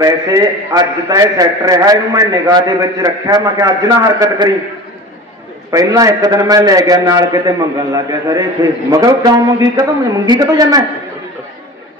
ਵੈਸੇ ਅੱਜ ਤਾਂ ਇਹ ਸੈਕਟਰ ਰਿਹਾ, ਇਹਨੂੰ ਮੈਂ ਨਿਗਾਹ ਦੇ ਵਿੱਚ ਰੱਖਿਆ, ਮੈਂ ਕਿਹਾ ਅੱਜ ਨਾ ਹਰਕਤ ਕਰੀ। ਪਹਿਲਾਂ ਇੱਕ ਦਿਨ ਮੈਂ ਲੈ ਗਿਆ, ਨਾਲ ਕਿਤੇ ਮੰਗਣ ਲੱਗ ਗਿਆ, ਸਰ, ਇੱਥੇ ਮੈਂ ਕਿਹਾ ਕਿਉਂ ਮੰਗੀ, ਕਦੋਂ ਮੰਗੀ, ਕਦੋਂ ਜਾਣਾ?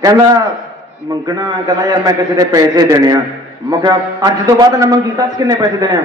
ਕਹਿੰਦਾ, ਮੰਗਣਾ, ਕਹਿੰਦਾ, ਯਾਰ, ਮੈਂ ਕਿਸੇ ਦੇ ਪੈਸੇ ਦੇਣੇ ਆ। ਮੈਂ ਕਿਹਾ, ਅੱਜ ਤੋਂ ਬਾਅਦ ਨਾ ਮੰਗੀ, ਦੱਸ ਕਿੰਨੇ ਪੈਸੇ ਦੇਣੇ ਆ?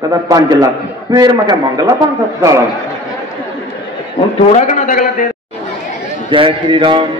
ਕਹਿੰਦਾ 5 ਲੱਖ। ਫੇਰ ਮੈਂ ਕਿਹਾ, ਮੰਗ ਲਾ 5-7 ਸਾਲਾਂ ਹੁਣ ਥੋੜਾ ਘਣਾ ਅਗਲਾ ਦੇ ਜੈ ਸ਼੍ਰੀ ਰਾਮ,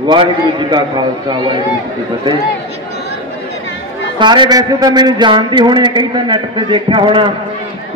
ਵਾਹਿਗੁਰੂ ਜੀ ਕਾ ਖਾਲਸਾ, ਵਾਹਿਗੁਰੂ ਜੀ ਕੀ ਫਤਿਹ। ਸਾਰੇ ਵੈਸੇ ਤਾਂ ਮੈਨੂੰ ਜਾਣਦੇ ਹੋਣੇ ਆ, ਕਈ ਤਾਂ ਨੈਟ ਤੇ ਦੇਖਿਆ ਹੋਣਾ।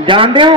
ਜਾਣਦੇ ਹੋ?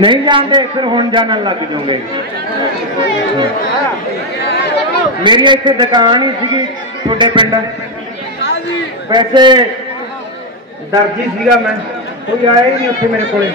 ਨਹੀਂ ਜਾਣਦੇ ਫਿਰ ਹੁਣ ਜਾਣਨ ਲੱਗ ਜਾਓਗੇ। ਮੇਰੀ ਇੱਥੇ ਦੁਕਾਨ ਹੀ ਸੀਗੀ ਤੁਹਾਡੇ ਪਿੰਡ। ਵੈਸੇ ਦਰਜੀ ਸੀਗਾ ਮੈਂ ਕੋਈ ਆਇਆ ਹੀ ਨਹੀਂ ਉੱਥੇ ਮੇਰੇ ਕੋਲੇ।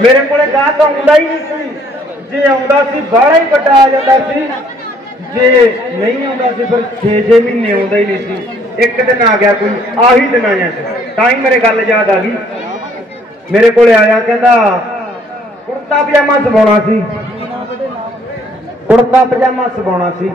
ਮੇਰੇ ਕੋਲੇ ਗਾਹ ਤਾਂ ਆਉਂਦਾ ਹੀ ਨਹੀਂ ਸੀ। ਜੇ ਆਉਂਦਾ ਸੀ ਬਾਹਲਾ ਹੀ ਵੱਡਾ ਆ ਜਾਂਦਾ ਸੀ। ਜੇ ਨਹੀਂ ਆਉਂਦਾ ਸੀ ਫਿਰ 6-6 ਮਹੀਨੇ ਆਉਂਦਾ ਹੀ ਨਹੀਂ ਸੀ। ਇੱਕ ਦਿਨ ਆ ਗਿਆ ਕੋਈ, ਆਹੀ ਦਿਨ ਆਇਆ ਸੀ। ਤਾਂ ਹੀ ਮੇਰੇ ਗੱਲ ਯਾਦ ਆ ਗਈ। ਮੇਰੇ ਕੋਲੇ ਆਇਆ ਕਹਿੰਦਾ, ਕੁੜਤਾ ਪਜਾਮਾ ਸਵਾਉਣਾ ਸੀ। ਕੁੜਤਾ ਪਜਾਮਾ ਸਵਾਉਣਾ ਸੀ।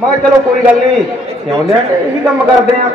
ਮੈਂ ਕਿਹਾ, ਚਲੋ ਕੋਈ ਗੱਲ ਨਹੀਂ ਸਿਉਂਦੇ ਆ ਇਹੀ ਕੰਮ ਕਰਦੇ ਆ।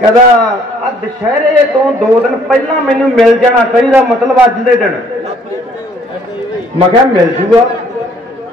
ਕਹਿੰਦਾ ਆ ਦੁਸ਼ਹਿਰੇ ਤੋਂ ਦੋ ਦਿਨ ਪਹਿਲਾਂ ਮੈਨੂੰ ਮਿਲ ਜਾਣਾ ਚਾਹੀਦਾ, ਮਤਲਬ ਅੱਜ ਦੇ ਦਿਨ। ਮੈਂ ਕਿਹਾ, ਮਿਲ ਜੂਗਾ।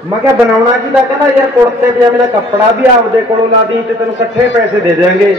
ਮੈਂ ਕਿਹਾ ਬਣਾਉਣਾ ਕੀ? ਦਾ ਕਹਿੰਦਾ ਯਾਰ ਕੁੜਤੇ ਪਿਆ ਮੇਰਾ ਕੱਪੜਾ ਵੀ ਆਪਦੇ ਕੋਲੋਂ ਲਾ ਦੀ ਤੇ ਤੈਨੂੰ ਇਕੱਠੇ ਪੈਸੇ ਦੇ ਦੇਾਂਗੇ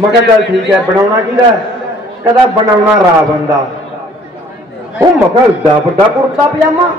ਮੈਂ ਕਿਹਾ ਚੱਲ ਠੀਕ ਹੈ, ਬਣਾਉਣਾ ਕੀ ਦਾ ਕਹਿੰਦਾ ਬਣਾਉਣਾ ਰਾਵਣ ਦਾ। ਉਹ ਮੈਂ ਕਿਹਾ ਵੱਡਾ ਕੁੜਤਾ ਪਜਾਮਾ।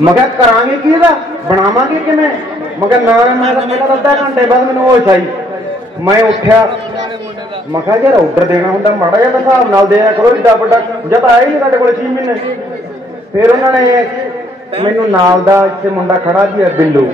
ਮੈਂ ਕਿਹਾ ਕਰਾਂਗੇ ਕੀ ਇਹਦਾ? ਬਣਾਵਾਂਗੇ ਕਿਵੇਂ? ਮੈਂ ਕਿਹਾ ਨਾ ਨਾ ਮੈਂ ਤਾਂ ਪਹਿਲਾਂ ਅੱਧਾ ਘੰਟੇ ਬਾਅਦ ਮੈਨੂੰ ਹੋਸ਼ ਆਈ ਮੈਂ ਉੱਠਿਆ। ਮੈਂ ਕਿਹਾ ਯਾਰ ਆਰਡਰ ਦੇਣਾ ਹੁੰਦਾ, ਮਾੜਾ ਜਿਹਾ ਹਿਸਾਬ ਨਾਲ ਦਿਆ ਕਰੋ, ਏਡਾ ਵੱਡਾ। ਜਦ ਆਇਆ ਹੀ ਸਾਡੇ ਕੋਲ 6 ਮਹੀਨੇ। ਫਿਰ ਉਹਨਾਂ ਨੇ ਮੈਨੂੰ ਨਾਲ ਦਾ ਇੱਥੇ ਮੁੰਡਾ ਖੜਾ ਵੀ ਹੈ, ਬਿੱਲੂ।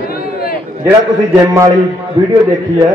ਜਿਹੜਾ ਤੁਸੀਂ ਜਿਮ ਵਾਲੀ ਵੀਡੀਓ ਦੇਖੀ ਹੈ।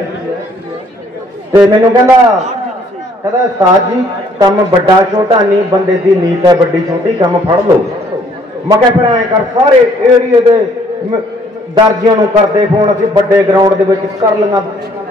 ਤੇ ਮੈਨੂੰ ਕਹਿੰਦਾ ਕਹਿੰਦਾ, ਉਸਤਾਦ ਜੀ, ਕੰਮ ਵੱਡਾ ਛੋਟਾ ਨਹੀਂ, ਬੰਦੇ ਦੀ ਨੀਤ ਹੈ ਵੱਡੀ ਛੋਟੀ, ਕੰਮ ਫੜ ਲਓ। ਮੈਂ ਕਿਹਾ, ਫਿਰ ਐਂ ਕਰ, ਸਾਰੇ ਏਰੀਏ ਦੇ ਦਰਜੀਆਂ ਨੂੰ ਕਰਦੇ ਫੋਨ ਅਸੀਂ ਵੱਡੇ ਗਰਾਊਂਡ ਦੇ ਵਿੱਚ ਕਰ ਲਈਆਂ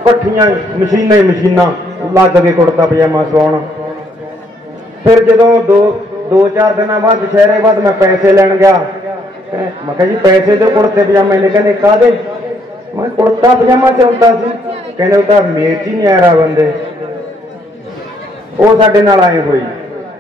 ਇਕੱਠੀਆਂ ਮਸ਼ੀਨਾਂ ਹੀ ਮਸ਼ੀਨਾਂ ਲੱਗ ਕੇ ਕੁੜਤਾ ਪਜਾਮਾ ਸਵਾਉਣ। ਫਿਰ ਜਦੋਂ ਦੋ ਦੋ ਚਾਰ ਦਿਨਾਂ ਬਾਅਦ, ਦੁਸ਼ਹਿਰੇ ਬਾਅਦ ਮੈਂ ਪੈਸੇ ਲੈਣ ਗਿਆ ਮੈਂ ਕਿਹਾ ਜੀ ਪੈਸੇ ਦੇ ਕੁੜਤੇ ਪਜਾਮੇ ਨੇ ਕਹਿੰਦੇ? ਕਾਦੇ ਮੈਂ ਕਿਹਾ, ਕੁੜਤਾ ਪਜਾਮਾ ਚਾਹੁੰਦਾ ਸੀ। ਕਹਿੰਦੇ ਉਹ ਤਾਂ ਮੇਚ ਹੀ ਨਹੀਂ ਆ ਬੰਦੇ। ਉਹ ਸਾਡੇ ਨਾਲ ਆਏ ਹੋਈ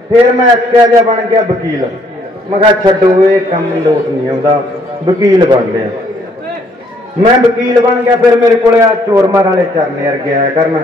ਫਿਰ ਮੈਂ ਅੱਕਿਆ ਜਿਹਾ ਬਣ ਗਿਆ ਵਕੀਲ। ਮੈਂ ਕਿਹਾ ਛੱਡੋ ਇਹ ਕੰਮ ਲੋਟ ਨਹੀਂ ਆਉਂਦਾ। ਵਕੀਲ ਬਣ ਗਿਆ। ਮੈਂ ਵਕੀਲ ਬਣ ਗਿਆ ਫਿਰ ਮੇਰੇ ਕੋਲੇ ਆ ਚੋਰ ਮਾਰ ਵਾਲੇ ਚਰਨੇ ਵਰਗੇ ਆਇਆ ਕਰਨਾ।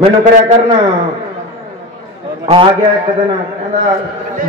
ਮੈਨੂੰ ਕਰਿਆ ਕਰਨਾ। ਆ ਗਿਆ ਇੱਕ ਦਿਨ ਕਹਿੰਦਾ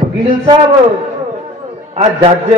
ਵਕੀਲ ਸਾਹਿਬ ਆ ਜੱਜ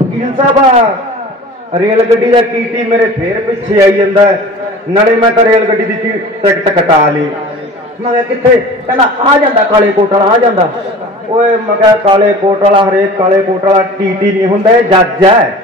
ਵਕੀਲ ਸਾਹਿਬ, ਆ ਰੇਲ ਗੱਡੀ ਦਾ ਟੀਟੀ ਮੇਰੇ ਫੇਰ ਪਿੱਛੇ ਆਈ ਜਾਂਦਾ ਨਾਲੇ ਮੈਂ ਤਾਂ ਰੇਲ ਗੱਡੀ ਦੀ ਟਿਕਟ ਕਟਾ ਲਈ। ਮੈਂ ਕਿਹਾ ਕਿੱਥੇ? ਕਹਿੰਦਾ, ਆ ਜਾਂਦਾ ਕਾਲੇ ਕੋਟ ਵਾਲਾ, ਆ ਜਾਂਦਾ। ਓਏ, ਮੈਂ ਕਿਹਾ ਕਾਲੇ ਕੋਟ ਵਾਲਾ, ਹਰੇਕ ਕਾਲੇ ਕੋਟ ਵਾਲਾ ਟੀਟੀ ਨਹੀਂ ਹੁੰਦਾ, ਇਹ ਜੱਜ ਹੈ।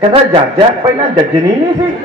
ਕਹਿੰਦਾ, ਜੱਜ ਹੈ? ਪਹਿਲਾਂ ਜੱਜਨੀ ਨਹੀਂ ਸੀ।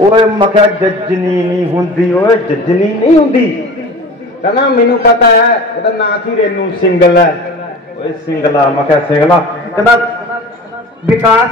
ਓਏ, ਮੈਂ ਕਿਹਾ ਜੱਜਨੀ ਨਹੀਂ ਹੁੰਦੀ, ਓਏ ਜੱਜਨੀ ਨਹੀਂ ਹੁੰਦੀ। ਕਹਿੰਦਾ, ਮੈਨੂੰ ਪਤਾ ਹੈ ਉਹਦਾ ਨਾਂ ਸੀ ਰੇਨੂ ਸਿੰਗਲ ਹੈ? ਓਏ ਸਿੰਗਲਾ ਮੈਂ ਕਿਹਾ ਸਿੰਗਲਾ ਕਹਿੰਦਾ, ਵਿਕਾਸ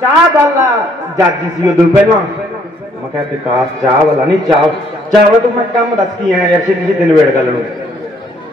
ਚਾਹ ਵਾਲਾ ਜੱਜ ਸੀ ਉਦੋਂ ਪਹਿਲਾਂ। ਮੈਂ ਕਿਹਾ, ਵਿਕਾਸ ਚਾਹ ਵਾਲਾ ਨਹੀਂ, ਚਾਹ ਚਾਹ ਵਾਲਾ ਤੂੰ ਮੈਂ ਕੰਮ ਦੱਸ ਕੀ ਆਇਆ ਯਾਰ ਛੇਤੀ ਛੇਤੀ ਨਵੇੜ ਗੱਲ ਨੂੰ।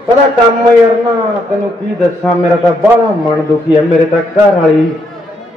ਪਤਾ ਕੰਮ ਯਾਰ ਨਾ, ਤੈਨੂੰ ਕੀ ਦੱਸਾਂ, ਮੇਰਾ ਤਾਂ ਬਾਹਲਾ ਮਨ ਦੁਖੀ ਹੈ, ਮੇਰੇ ਤਾਂ ਘਰ ਵਾਲੀ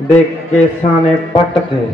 ਦੇ ਕੇਸਾਂ ਨੇ ਪੱਟ ਤੇ।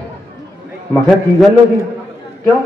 ਮੈਂ ਕਿਹਾ, ਕੀ ਗੱਲ ਹੋ ਗਈ? ਕਿਉਂ?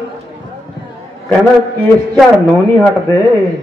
ਕਹਿੰਦਾ ਕੇਸ ਝੜਨੋਂ ਨਹੀਂ ਹਟਦੇ।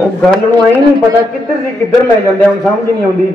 ਉਹ ਗੱਲ ਨੂੰ ਐ ਨਹੀਂ ਪਤਾ ਕਿੱਧਰ ਦੀ ਕਿੱਧਰ ਲੈ ਜਾਂਦੇ ਹੁਣ ਸਮਝ ਨਹੀਂ ਆਉਂਦੀ।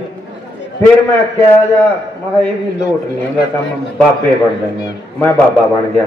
ਫਿਰ ਮੈਂ ਕਿਹਾ ਜਾ ਮੈਂ ਇਹ ਵੀ ਲੋਟ ਨਹੀਂ ਹੁੰਦਾ ਕੰਮ ਬਾਬੇ ਬਣ ਜਾਂਦੇ ਮੈਂ ਬਾਬਾ ਬਣ ਗਿਆ।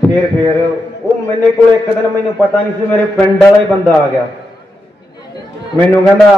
ਫਿਰ ਫਿਰ ਉਹ ਮੈਨੇ ਕੋਲ ਇੱਕ ਦਿਨ ਮੈਨੂੰ ਪਤਾ ਨਹੀਂ ਸੀ ਮੇਰੇ ਪਿੰਡ ਵਾਲਾ ਹੀ ਬੰਦਾ ਆ ਗਿਆ। ਮੈਨੂੰ ਕਹਿੰਦਾ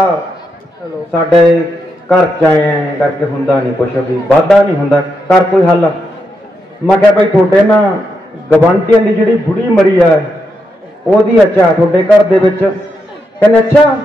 ਸਾਡੇ ਘਰ ਚ ਆਏ ਕਰਕੇ ਹੁੰਦਾ ਨਹੀਂ ਕੁਛ ਵੀ ਵਾਧਾ ਨਹੀਂ ਹੁੰਦਾ ਕਰ ਕੋਈ ਹੱਲ। ਮੈਂ ਕਿਹਾ ਭਾਈ ਤੁਹਾਡੇ ਨਾ ਗਵੰਟੀਆਂ ਦੀ ਜਿਹੜੀ ਬੁੜੀ ਮਰੀ ਆ, ਉਹਦੀ ਅੱਛਾ ਤੁਹਾਡੇ ਘਰ ਦੇ ਵਿੱਚ। ਕਹਿੰਦੇ, ਅੱਛਾ,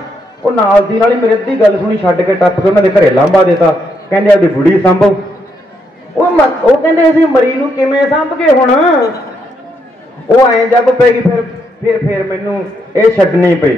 ਉਹ ਨਾਲ ਦੀ ਨਾਲ ਹੀ ਮੇਰੇ ਅੱਧੀ ਗੱਲ ਸੁਣੀ, ਛੱਡ ਕੇ ਟੱਪ ਕੇ ਉਹਨਾਂ ਦੇ ਘਰੇ ਲਾਂਬਾ ਦੇਤਾ। ਕਹਿੰਦੇ, ਆਪਦੀ ਬੁੜੀ ਸੰਭੋ। ਉਹ ਉਹ ਕਹਿੰਦੇ, ਅਸੀਂ ਮਰੀ ਨੂੰ ਕਿਵੇਂ ਸੰਭ ਕੇ ਹੁਣ? ਉਹ ਐਂ ਜੱਗ ਪੈ ਗਈ, ਫਿਰ ਫਿਰ ਫਿਰ ਮੈਨੂੰ ਇਹ ਛੱਡਣੀ ਪਈ।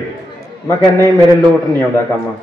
ਮੈਂ ਕਿਹਾ, ਨਹੀਂ, ਮੇਰੇ ਲੋਟ ਨਹੀਂ ਆਉਂਦਾ ਕੰਮ।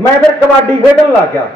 ਮੈਂ ਫਿਰ ਕਬੱਡੀ ਖੇਡਣ ਲੱਗ ਗਿਆ।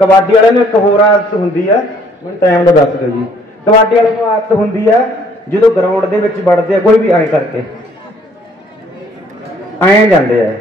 ਕਬੱਡੀ ਵਾਲੇ ਨੂੰ ਇੱਕ ਹੋਰ ਆਦਤ ਹੁੰਦੀ ਹੈ ਮੈਨੂੰ ਟਾਈਮ ਦਾ ਦੱਸ ਦਿਓ ਜੀ। ਕਬੱਡੀ ਵਾਲੇ ਨੂੰ ਆਦਤ ਹੁੰਦੀ ਹੈ ਜਦੋਂ ਗਰਾਊਂਡ ਦੇ ਵਿੱਚ ਵੜਦੇ ਆ, ਕੋਈ ਵੀ ਐਂ ਕਰਕੇ। ਐਂ ਜਾਂਦੇ ਆ।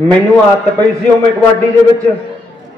ਮੈਨੂੰ ਆਦਤ ਪਈ ਸੀ ਉਹ ਮੈਂ ਕਬੱਡੀ ਦੇ ਵਿੱਚ,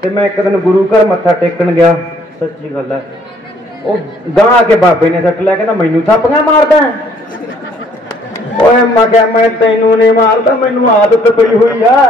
ਤੇ ਮੈਂ ਇੱਕ ਦਿਨ ਗੁਰੂ ਘਰ ਮੱਥਾ ਟੇਕਣ ਗਿਆ, ਸੱਚੀ ਗੱਲ ਹੈ ਉਹ ਗਾਂ ਆ ਕੇ ਬਾਬੇ ਨੇ ਸੱਟ ਲਿਆ, ਕਹਿੰਦਾ, ਮੈਨੂੰ ਥਾਪੀਆਂ ਮਾਰਦਾ ਓਏ, ਮੈਂ ਕਿਹਾ, ਮੈਂ ਤੈਨੂੰ ਨਹੀਂ ਮਾਰਦਾ, ਮੈਨੂੰ ਆਦਤ ਪਈ ਹੋਈ ਆ।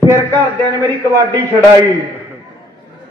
ਫਿਰ ਘਰਦਿਆਂ ਨੇ ਮੇਰੀ ਕਬੱਡੀ ਛਡਾਈ।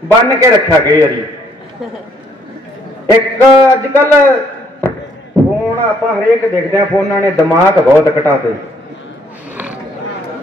ਬੰਨ ਕੇ ਰੱਖਿਆ ਗਏ ਯਾਰੀ ਇੱਕ ਅੱਜ ਕੱਲ ਫੋਨ ਆਪਾਂ ਹਰੇਕ ਦੇਖਦੇ ਆ ਫੋਨਾਂ ਨੇ ਦਿਮਾਗ ਬਹੁਤ ਘਟਾਤੇ।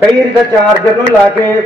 ਕਈ ਵਾਰੀ ਚਾਰਜਰ ਨੂੰ ਲਾ ਕੇ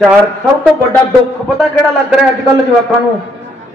ਚਾਰ, ਸਭ ਤੋਂ ਵੱਡਾ ਦੁੱਖ ਪਤਾ ਕਿਹੜਾ ਲੱਗ ਰਿਹਾ ਅੱਜ ਕੱਲ ਜਵਾਕਾਂ ਨੂੰ?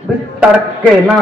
ਵੀ ਤੜਕੇ ਨਾ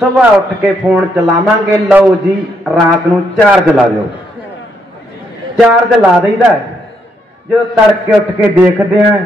ਸਵੇਰ ਉੱਠ ਕੇ ਫੋਨ ਚਲਾਵਾਂਗੇ, ਲਓ ਜੀ, ਰਾਤ ਨੂੰ ਚਾਰਜ ਲਾ ਦਿਓ। ਚਾਰਜ ਲਾ ਦਈਦਾ। ਜਦੋਂ ਤੜਕੇ ਉੱਠ ਕੇ ਦੇਖਦੇ ਆ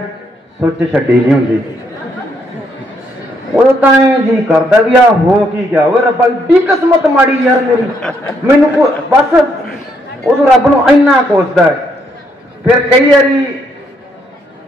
ਸੁੱਚ ਛੱਡੀ ਨਹੀਂ ਹੁੰਦੀ। ਉਹ ਤਾਂ ਜੀ ਕਰਦਾ ਵੀ ਆ, ਹੋ ਕੀ ਗਿਆ? ਓਏ ਰੱਬਾ, ਏਡੀ ਕਿਸਮਤ ਮਾੜੀ ਯਾਰ ਮੇਰੀ। ਮੈਨੂੰ ਕੋ ਬਸ ਉਦੋਂ ਰੱਬ ਨੂੰ ਇੰਨਾ ਕੋਸਦਾ ਫਿਰ ਕਈ ਵਾਰੀ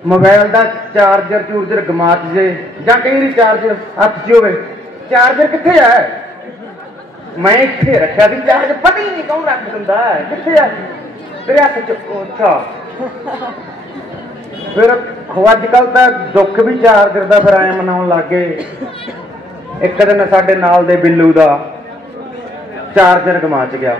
ਮੋਬਾਈਲ ਦਾ ਚਾਰਜਰ ਚੂਰਜਰ ਗਮਾਚ ਜੇ, ਜਾਂ ਕਈ ਵਾਰੀ ਚਾਰਜਰ ਹੱਥ 'ਚ ਹੋਵੇ। ਚਾਰਜਰ ਕਿੱਥੇ ਆ? ਮੈਂ ਇੱਥੇ ਰੱਖਿਆ ਸੀ। ਚਾਰਜ ਪਤਾ ਹੀ ਨਹੀਂ ਕੌਣ ਰੱਖ ਦਿੰਦਾ। ਕਿੱਥੇ ਆ? ਤੇਰੇ ਹੱਥ 'ਚ ਉਹ ਫਿਰ ਅੱਜ ਕੱਲ ਤਾਂ ਦੁੱਖ ਵੀ ਚਾਰਜਰ ਦਾ ਫਿਰ ਐ ਮਨਾਉਣ ਲੱਗੇ ਇੱਕ ਦਿਨ ਸਾਡੇ ਨਾਲ ਦੇ ਬਿੱਲੂ ਦਾ ਚਾਰਜਰ ਗਮਾਚ ਗਿਆ।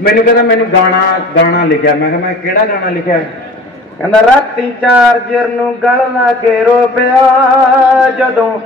ਮੈਨੂੰ ਕਹਿੰਦਾ, ਮੈਨੂੰ ਗਾਣਾ ਗਾਣਾ ਲਿਖਿਆ। ਮੈਂ ਕਿਹਾ, ਮੈਂ ਕਿਹੜਾ ਗਾਣਾ ਲਿਖਿਆ? ਕਹਿੰਦਾ, ਰਾਤੀ ਚਾਰਜਰ ਨੂੰ ਗਲ ਲਾ ਕੇ ਰੋ ਪਿਆ ਜਦੋਂ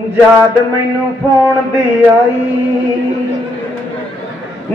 ਯਾਦ ਮੈਨੂੰ ਫੋਨ ਦੀ ਆਈ।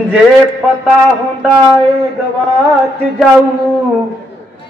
ਜੇ ਪਤਾ ਹੁੰਦਾ ਏ ਗਵਾਚ ਜਾਊ।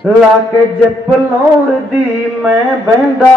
ਲਾ ਕੇ ਜਿੱਪ ਲੋੜਦੀ ਮੈਂ ਬਹਿੰਦਾ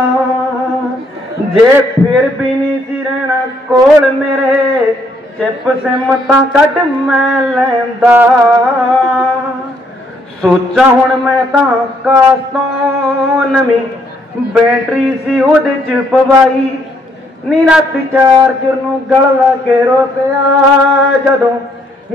ਜੇ ਫਿਰ ਵੀ ਨਹੀਂ ਸੀ ਰਹਿਣਾ ਕੋਲ ਮੇਰੇ, ਚਿੱਪ ਸਿਮ ਕੱਢ ਮੈਂ ਲੈਂਦਾ। ਸੋਚਾਂ ਹੁਣ ਮੈਂ ਤਾਂ ਕਾਸ ਤੋਂ ਨਵੀਂ ਬੈਟਰੀ ਸੀ ਉਹਦੇ ਚ ਪਵਾਈ। ਨੀ ਰਾਤ ਚਾਰਜਰ ਨੂੰ ਗਲ ਲਾ ਕੇ ਰੋ ਜਦੋਂ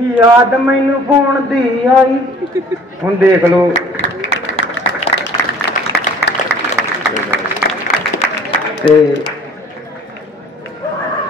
ਯਾਦ ਮੈਨੂੰ ਫੋਨ ਦੀ ਆਈ। ਹੁਣ ਦੇਖ ਲਓ। ਤੇ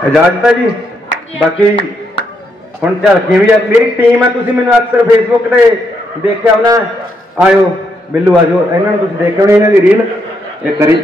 ਇਜਾਜ਼ਤ ਹੈ ਜੀ ਬਾਕੀ ਹੁਣ ਝਲਕੀ ਵੀ ਆ? ਮੇਰੀ ਟੀਮ ਹੈ ਤੁਸੀਂ ਮੈਨੂੰ ਅਕਸਰ ਫੇਸਬੁੱਕ ਤੇ ਦੇਖਿਆ ਹੋਣਾ। ਆਇਓ ਬਿੱਲੂ ਆਜੋ ਇਹਨਾਂ ਨੂੰ ਤੁਸੀਂ ਦੇਖਿਆ ਹੋਣਾ ਇਹਨਾਂ ਦੀ ਰੀਲ ਇਹ ਕਰੀ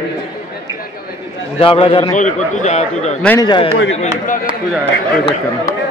ਜਾਵੜਾ ਜਰ ਨੇ ਕੋਈ ਕੋਈ ਤੂੰ ਜਾ ਤੂੰ ਜਾ। ਨਹੀਂ ਨਹੀਂ ਜਾਇਆ ਕੋਈ ਨਹੀਂ ਤੂੰ ਜਾ ਕੋਈ ਚੱਕਰ ਨਹੀਂ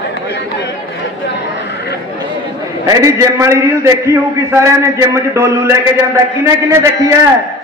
ਇਹਦੀ ਜਿਮ ਵਾਲੀ ਰੀਲ ਦੇਖੀ ਹੋਊਗੀ ਸਾਰਿਆਂ ਨੇ। ਜਿਮ 'ਚ ਡੋਲੂ ਲੈ ਕੇ ਜਾਂਦਾ। ਕਿਨੇ ਕਿਨੇ ਦੇਖੀ ਹੈ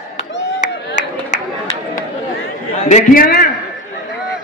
ਦੇਖੀਆਂ ਨਾ?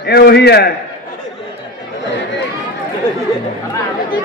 ਇਹ ਉਹੀ ਹੈ।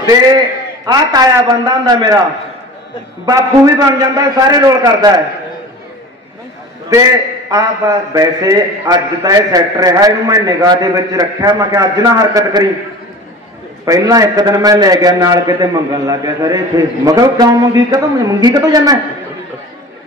ਤੇ ਆ ਤਾਇਆ ਬੰਦਾ ਹੁੰਦਾ ਮੇਰਾ। ਬਾਪੂ ਵੀ ਬਣ ਜਾਂਦਾ, ਸਾਰੇ ਰੋਲ ਕਰਦਾ ਹੈ। ਤੇ ਆ ਵੈਸੇ ਅੱਜ ਤਾਂ ਇਹ ਸੈਕਟਰ ਹੈ ਇਹਨੂੰ ਮੈਂ ਨਿਗਾਹ ਦੇ ਵਿੱਚ ਰੱਖਿਆ। ਮੈਂ ਕਿਹਾ, ਅੱਜ ਨਾ ਹਰਕਤ ਕਰੀ। ਪਹਿਲਾਂ ਇੱਕ ਦਿਨ ਮੈਂ ਲੈ ਗਿਆ, ਨਾਲ ਕਿਤੇ ਮੰਗਣ ਲੱਗ ਗਿਆ। ਸਾਰੇ, ਇੱਥੇ। ਮੈਂ ਕਿਹਾ, ਕਿਉਂ ਮੰਗੀ? ਕਦੋਂ ਮੰਗੀ? ਕਦੋਂ ਜਾਣਾ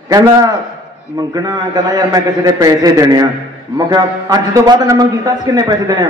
ਕਹਿੰਦਾ ਮੰਗਣਾ, ਕਹਿੰਦਾ ਯਾਰ ਮੈਂ ਕਿਸੇ ਦੇ ਪੈਸੇ ਦੇਣੇ ਆ। ਮੈਂ ਕਿਹਾ, ਅੱਜ ਤੋਂ ਬਾਅਦ ਨਾ ਮੰਗੀ ਦੱਸ ਕਿੰਨੇ ਪੈਸੇ ਦੇਣੇ ਆ?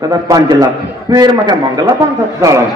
ਕਹਿੰਦਾ 5 ਲੱਖ। ਫੇਰ ਮੈਂ ਕਿਹਾ, ਮੰਗ ਲਾ 5-7 ਸਾਲ।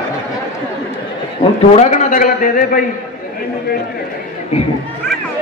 ਹੁਣ ਥੋੜਾ ਘਣਾ ਤਾਂ ਅਗਲਾ ਦੇ ਦੇ ਭਾਈ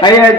ਹਾਏ ਹੈ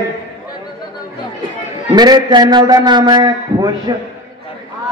ਮੇਰੇ ਚੈਨਲ ਦਾ ਨਾਮ ਹੈ ਖੁਸ਼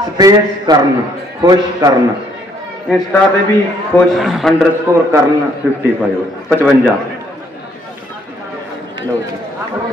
ਸਪੇਸ ਕਰਨ, ਖੁਸ਼ ਕਰਨ। ਇੰਸਟਾ ਤੇ ਵੀ ਖੁਸ਼ ਅੰਡਰਸਕੋਰ ਕਰਨ 55 55 ਲਓ ਜੀ।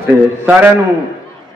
ਤੇ ਸਾਰਿਆਂ ਨੂੰ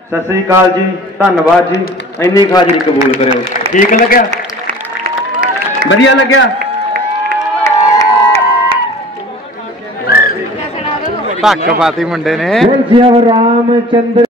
ਸਤਿ ਸ੍ਰੀ ਅਕਾਲ ਜੀ ਧੰਨਵਾਦ ਜੀ ਇੰਨੀ ਹਾਜ਼ਰੀ ਕਬੂਲ ਕਰਿਓ ਠੀਕ ਲੱਗਿਆ ਵਧੀਆ ਲੱਗਿਆ ਧੱਕ ਪਾਤੀ ਮੁੰਡੇ ਨੇ ਜੈ ਰਾਮ ਚੰਦਰ